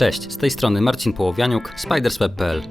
Cześć, z tej strony Marcin Połowianiuk, spidersweb.pl.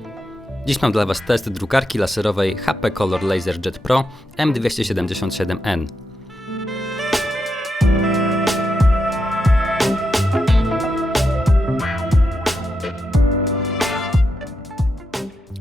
Dziś mam dla Was test drukarki laserowej HP Color Laser Jet Pro M277N.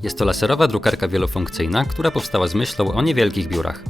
Jest to laserowa drukarka wielofunkcyjna, która powstała z myślą o niewielkich biurach.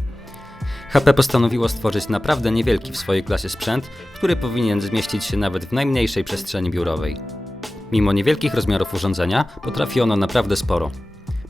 HP postanowiło stworzyć naprawdę niewielki w swojej klasie sprzęt, który powinien zmieścić się nawet w najmniejszej przestrzeni biurowej. Mimo niewielkich rozmiarów urządzenia, potrafi ono naprawdę sporo.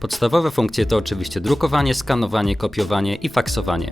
Podstawowe funkcje to oczywiście drukowanie, skanowanie, kopiowanie i faksowanie.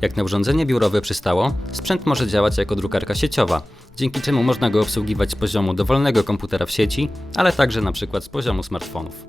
Jak na urządzenie biurowe przystało, sprzęt może działać jako drukarka sieciowa, dzięki czemu można go obsługiwać z poziomu dowolnego komputera w sieci, ale także przykład z poziomu smartfonów.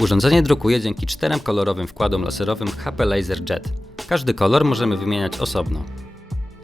Urządzenie drukuje dzięki czterem kolorowym wkładom laserowym HP Laser Jet. Każdy kolor możemy wymieniać osobno.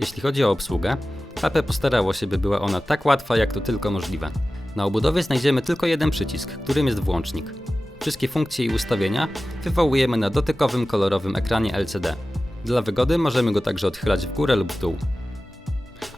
Jeśli chodzi o obsługę, HP postarało się, by była ona tak łatwa, jak to tylko możliwe. Na obudowie znajdziemy tylko jeden przycisk, którym jest włącznik. Wszystkie funkcje i ustawienia wywołujemy na dotykowym kolorowym ekranie LCD. Dla wygody możemy go także odchylać w górę lub w dół.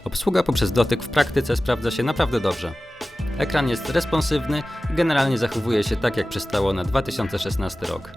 Obsługa poprzez dotyk w praktyce sprawdza się naprawdę dobrze. Ekran jest responsywny i generalnie zachowuje się tak jak przystało na 2016 rok.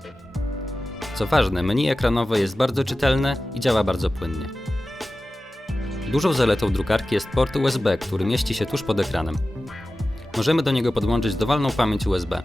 Co ważne, menu ekranowe jest bardzo czytelne i działa bardzo płynnie. Dużą zaletą drukarki jest port USB, który mieści się tuż pod ekranem. Możemy do niego podłączyć dowolną pamięć USB.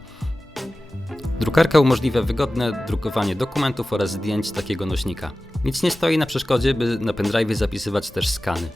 Drukarka umożliwia wygodne drukowanie dokumentów oraz zdjęć takiego nośnika. Nic nie stoi na przeszkodzie, by na pendrive zapisywać też skany.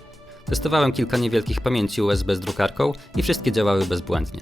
Testowałem kilka niewielkich pamięci USB z drukarką i wszystkie działały bezbłędnie.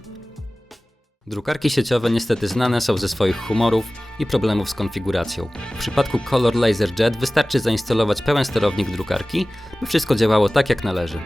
Drukarki sieciowe niestety znane są ze swoich humorów i problemów z konfiguracją. W przypadku Color Laser Jet wystarczy zainstalować pełen sterownik drukarki, by wszystko działało tak jak należy.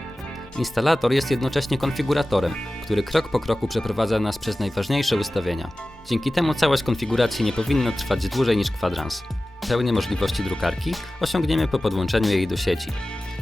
Instalator jest jednocześnie konfiguratorem, który krok po kroku przeprowadza nas przez najważniejsze ustawienia. Dzięki temu całość konfiguracji nie powinna trwać dłużej niż kwadrans. Pełnię możliwości drukarki osiągniemy po podłączeniu jej do sieci.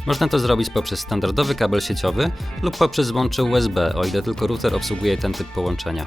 Można to zrobić poprzez standardowy kabel sieciowy lub poprzez złącze USB, o ile tylko router obsługuje ten typ połączenia.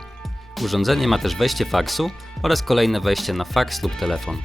Urządzenie ma też wejście faksu oraz kolejne wejście na faks lub telefon.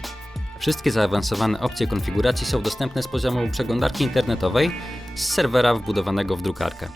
Wszystkie zaawansowane opcje konfiguracji są dostępne z poziomu przeglądarki internetowej z serwera wbudowanego w drukarkę.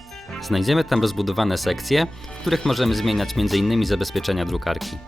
Znajdziemy tam rozbudowane sekcje, w których możemy zmieniać m.in. zabezpieczenia drukarki.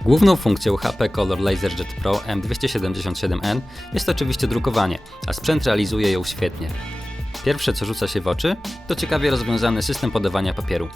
Główną funkcją HP Color LaserJet Pro M277N jest oczywiście drukowanie, a sprzęt realizuje ją świetnie. Pierwsze co rzuca się w oczy to ciekawie rozwiązany system podawania papieru.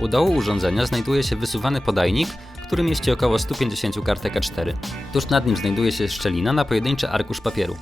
U dołu urządzenia znajduje się wysuwany podajnik, który mieści około 150 kartek A4. Tuż nad nim znajduje się szczelina na pojedynczy arkusz papieru.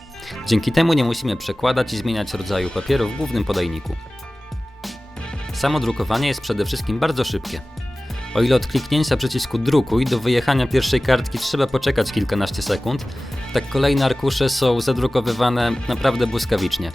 Dzięki temu nie musimy przekładać i zmieniać rodzaju papieru w głównym podajniku. Samo drukowanie jest przede wszystkim bardzo szybkie. O ile od kliknięcia przycisku drukuj do wyjechania pierwszej kartki trzeba poczekać kilkanaście sekund, tak kolejne arkusze są zadrukowywane naprawdę błyskawicznie.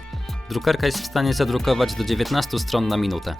Drukarka jest w stanie zadrukować do 19 stron na minutę.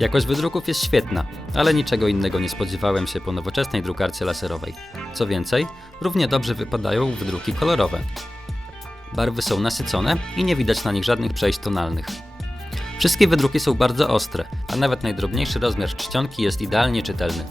Jakość wydruków jest świetna, ale niczego innego nie spodziewałem się po nowoczesnej drukarce laserowej. Co więcej, równie dobrze wypadają wydruki kolorowe. Barwy są nasycone i nie widać na nich żadnych przejść tonalnych. Wszystkie wydruki są bardzo ostre, a nawet najdrobniejszy rozmiar czcionki jest idealnie czytelny.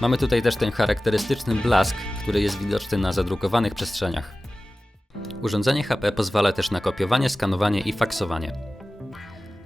Mamy tutaj też ten charakterystyczny blask, który jest widoczny na zadrukowanych przestrzeniach. Urządzenie HP pozwala też na kopiowanie, skanowanie i faksowanie.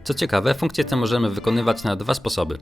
Co ciekawe, funkcje te możemy wykonywać na dwa sposoby: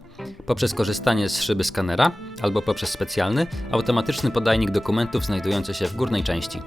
poprzez korzystanie z szyby skanera albo poprzez specjalny, automatyczny podajnik dokumentów znajdujący się w górnej części.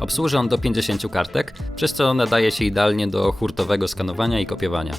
Obsłuży on do 50 kartek, przez co nadaje się idealnie do hurtowego skanowania i kopiowania.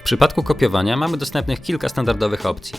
W przypadku kopiowania mamy dostępnych kilka standardowych opcji.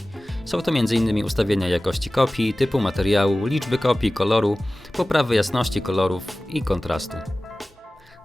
Są to m.in. ustawienia jakości kopii, typu materiału, liczby kopii, koloru, poprawy jasności kolorów i kontrastu.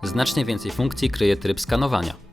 Znacznie więcej funkcji kryje tryb skanowania.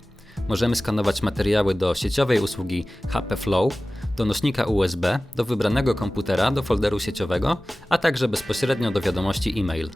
Możemy skanować materiały do sieciowej usługi HP Flow, do nośnika USB, do wybranego komputera, do folderu sieciowego, a także bezpośrednio do wiadomości e-mail.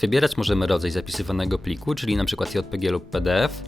Wybierać możemy rodzaj zapisywanego pliku, czyli np. JPG lub PDF,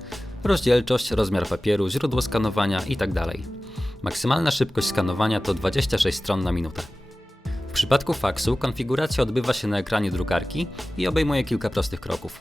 rozdzielczość, rozmiar papieru, źródło skanowania itd. Maksymalna szybkość skanowania to 26 stron na minutę. W przypadku faksu konfiguracja odbywa się na ekranie drukarki i obejmuje kilka prostych kroków.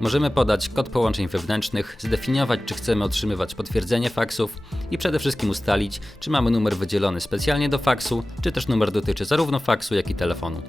Możemy podać kod połączeń wewnętrznych, zdefiniować czy chcemy otrzymywać potwierdzenie faksów i przede wszystkim ustalić, czy mamy numer wydzielony specjalnie do faksu, czy też numer dotyczy zarówno faksu, jak i telefonu.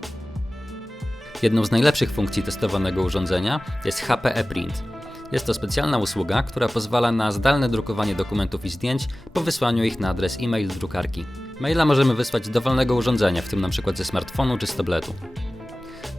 Jedną z najlepszych funkcji testowanego urządzenia jest HP ePrint. Jest to specjalna usługa, która pozwala na zdalne drukowanie dokumentów i zdjęć po wysłaniu ich na adres e-mail drukarki. Maila możemy wysłać z dowolnego urządzenia, w tym np. ze smartfonu czy z tabletu.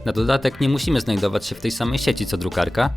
Na dodatek nie musimy znajdować się w tej samej sieci co drukarka,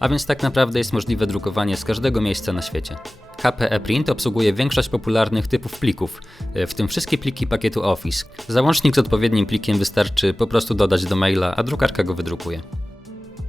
a więc tak naprawdę jest możliwe drukowanie z każdego miejsca na świecie. HP ePrint obsługuje większość popularnych typów plików, e, w tym wszystkie pliki pakietu Office. Załącznik z odpowiednim plikiem wystarczy po prostu dodać do maila, a drukarka go wydrukuje.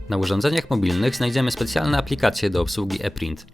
Na urządzeniach mobilnych znajdziemy specjalne aplikacje do obsługi ePrint.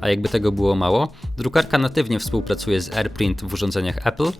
A jakby tego było mało, drukarka natywnie współpracuje z AirPrint w urządzeniach Apple,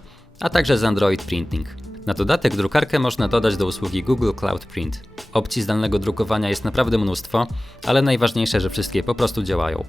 a także z Android Printing. Na dodatek drukarkę można dodać do usługi Google Cloud Print. Opcji zdalnego drukowania jest naprawdę mnóstwo, ale najważniejsze, że wszystkie po prostu działają.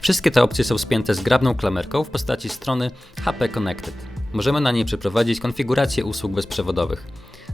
Wszystkie te opcje są spięte zgrabną klamerką w postaci strony HP Connected. Możemy na niej przeprowadzić konfigurację usług bezprzewodowych.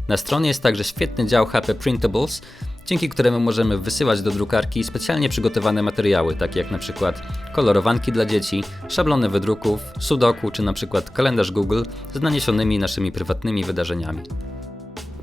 Na stronie jest także świetny dział HP Printables, dzięki któremu możemy wysyłać do drukarki specjalnie przygotowane materiały, takie jak np. kolorowanki dla dzieci, szablony wydruków, sudoku czy np. kalendarz Google z naniesionymi naszymi prywatnymi wydarzeniami.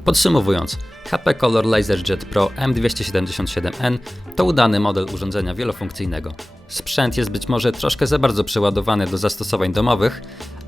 Podsumowując, HP Color LaserJet Pro M277N to udany model urządzenia wielofunkcyjnego. Sprzęt jest być może troszkę za bardzo przeładowany do zastosowań domowych,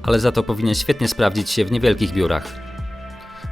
ale za to powinien świetnie sprawdzić się w niewielkich biurach.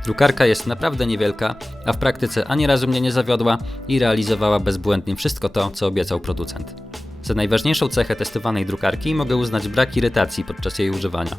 Drukarka jest naprawdę niewielka, a w praktyce ani razu mnie nie zawiodła i realizowała bezbłędnie wszystko to, co obiecał producent. Za najważniejszą cechę testowanej drukarki mogę uznać brak irytacji podczas jej używania.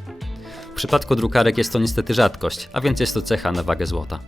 W przypadku drukarek jest to niestety rzadkość, a więc jest to cecha na wagę złota.